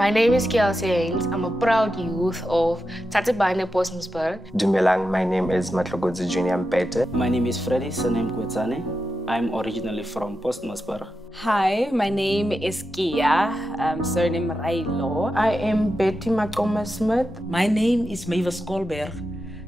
My name is Kelsey Haynes. I'm a proud youth of Tatabane Postmasburg. Dumelang, my name is Matlogodzi Junior Mpete. My name is Freddy Sanem Kwetsane. I'm originally from Postmasburg. Hi, my name is Kia, um, surname Railo. I am Betty Makoma Smith. My name is Mavis Goldberg,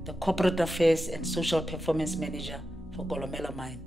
the Corporate Affairs and Social Performance Manager for Kolomela Mine.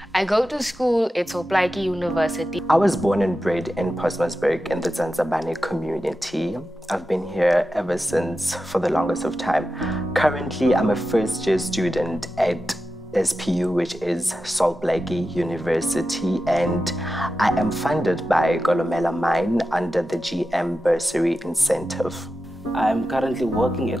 I go to school at Sol Plaatje University. I was born and bred in Postmasburg in the Zanzabane community. I've been here ever since for the longest of time. Currently, I'm a first year student at SPU, which is Sol Plaatje University, and I am funded by Kolomela Mine under the GM Bursary Incentive. I'm currently working at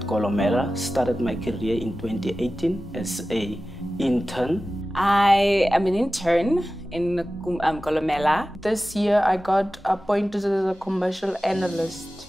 Kolomela. Started my career in 2018 as a intern. I am an intern in um, Kolomela. This year I got appointed as a commercial analyst.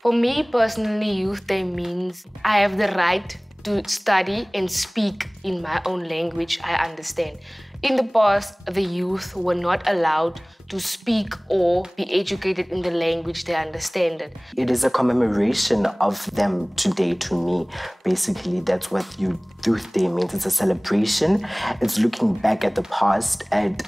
For me personally, Youth Day means I have the right to study and speak in my own language I understand. In the past, the youth were not allowed to speak or be educated in the language they understand. It. it is a commemoration of them today to me. Basically, that's what Youth Day means. It's a celebration. It's looking back at the past, at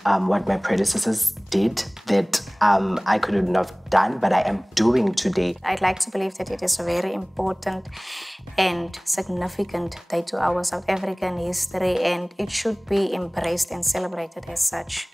um, what my predecessors did that um, I couldn't have done, but I am doing today. I'd like to believe that it is a very important and significant day to our South African history, and it should be embraced and celebrated as such.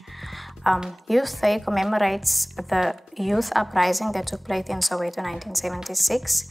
Um, Youth Day commemorates the youth uprising that took place in Soweto 1976.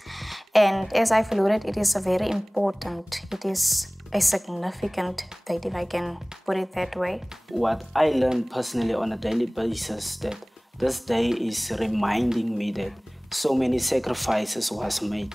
And as I've alluded, it is a very important, it is a significant date, if I can put it that way. What I learned personally on a daily basis that this day is reminding me that so many sacrifices was made.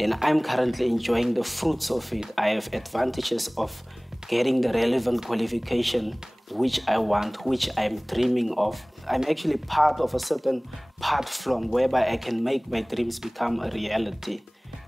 And I'm currently enjoying the fruits of it. I have advantages of getting the relevant qualification which I want, which I'm dreaming of. I'm actually part of a certain platform whereby I can make my dreams become a reality.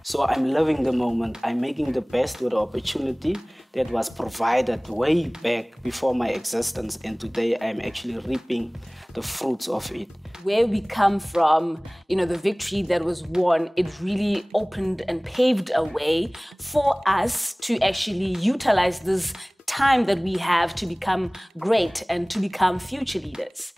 So I'm loving the moment. I'm making the best with the opportunity that was provided way back before my existence. And today I'm actually reaping the fruits of it. Where we come from, you know, the victory that was won, it really opened and paved a way for us to actually utilize this time that we have to become great and to become future leaders.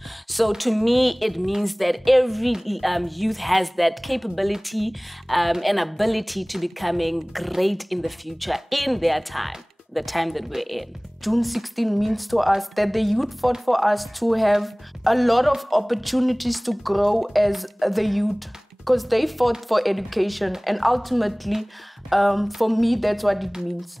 So to me, it means that every um, youth has that capability um, and ability to becoming great in the future in their time, the time that we're in. June 16 means to us that the youth fought for us to have a lot of opportunities to grow as the youth because they fought for education and ultimately um, for me that's what it means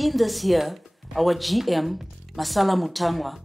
in this year, our GM, Masala Mutangwa,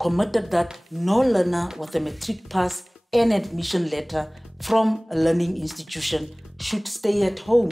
committed that no learner with a matric pass and admission letter from a learning institution should stay at home.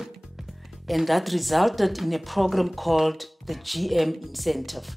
And that resulted in a program called the GM Incentive.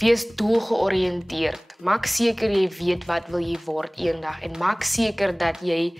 Wees doelgeoriënteerd. Maak seker jy weet wat wil jy word eendag en maak seker dat jy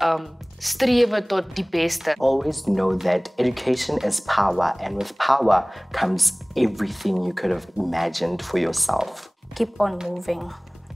um streven tot die beste. Always know that education is power and with power comes everything you could have imagined for yourself. Keep on moving.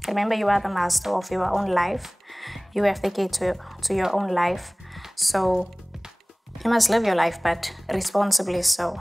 Remember you are the master of your own life. You have the key to, to your own life. So you must live your life, but responsibly so.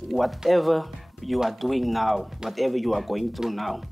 Whatever you are doing now, whatever you are going through now,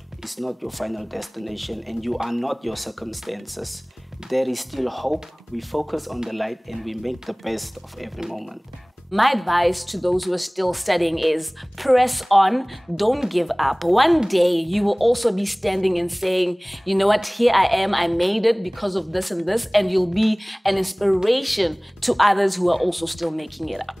is not your final destination and you are not your circumstances there is still hope. We focus on the light and we make the best of every moment. My advice to those who are still studying is press on, don't give up. One day you will also be standing and saying, you know what, here I am, I made it because of this and this, and you'll be an inspiration to others who are also still making it up.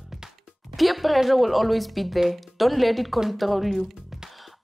Peer pressure will always be there. Don't let it control you.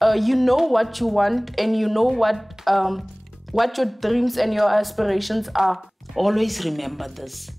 Uh, you know what you want and you know what um, what your dreams and your aspirations are. Always remember this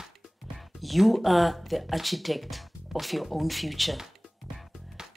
you are the architect of your own future.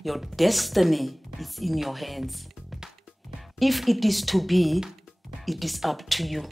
Your destiny is in your hands. If it is to be, it is up to you.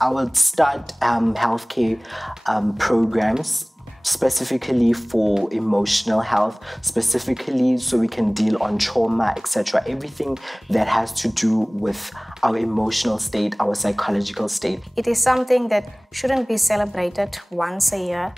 I will start um, healthcare um, programs specifically for emotional health, specifically so we can deal on trauma, etc. Everything that has to do with our emotional state, our psychological state. It is something that shouldn't be celebrated once a year.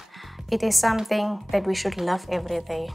It is something that we should love every day.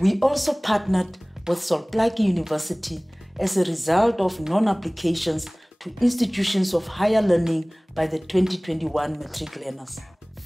We also partnered with Sol Plaatje University as a result of non-applications to institutions of higher learning by the 2021 matric learners.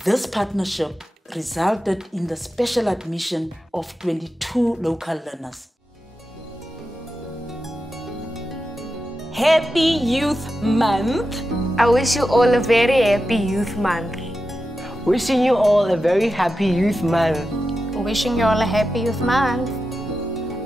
This partnership resulted in the special admission of 22 local learners. Happy Youth Month. I wish you all a very happy Youth Month. Wishing you all a very happy Youth Month. Wishing you all a happy Youth Month.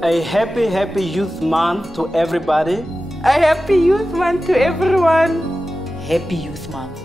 A happy, happy Youth Month to everybody. A happy Youth Month to everyone. Happy Youth Month.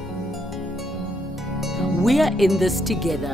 We are in this together.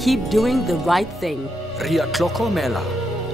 Keep doing the right thing. Ria Tlokomela,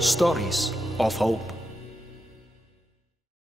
Stories of Hope.